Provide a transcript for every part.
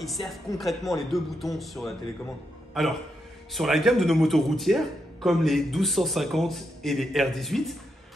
ils servent concrètement les deux boutons sur la télécommande? Alors, sur la gamme de nos motos routières, comme les 1250 et les R18,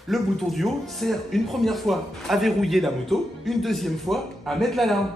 le bouton du haut sert une première fois à verrouiller la moto, une deuxième fois à mettre l'alarme.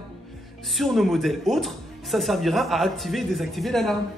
Sur nos modèles autres, ça servira à activer et désactiver l'alarme.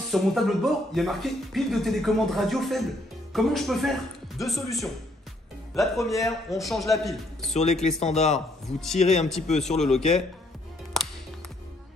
Sur mon tableau de bord, il y a marqué pile de télécommande radio faible. Comment je peux faire? Deux solutions. La première, on change la pile. Sur les clés standards, vous tirez un petit peu sur le loquet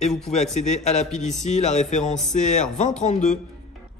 et vous pouvez accéder à la pile ici, la référence CR2032.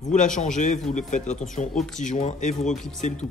Vous la changez, vous faites attention aux petits joints et vous reclipsez le tout.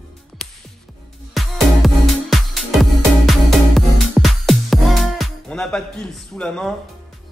On n'a pas de pile sous la main.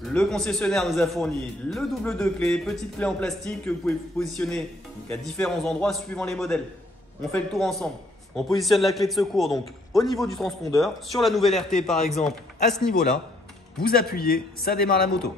Le concessionnaire nous a fourni le double de clés, petite clé en plastique que vous pouvez positionner à différents endroits suivant les modèles. On fait le tour ensemble. On positionne la clé de secours donc au niveau du transpondeur. Sur la nouvelle RT par exemple, à ce niveau-là, vous appuyez, ça démarre la moto.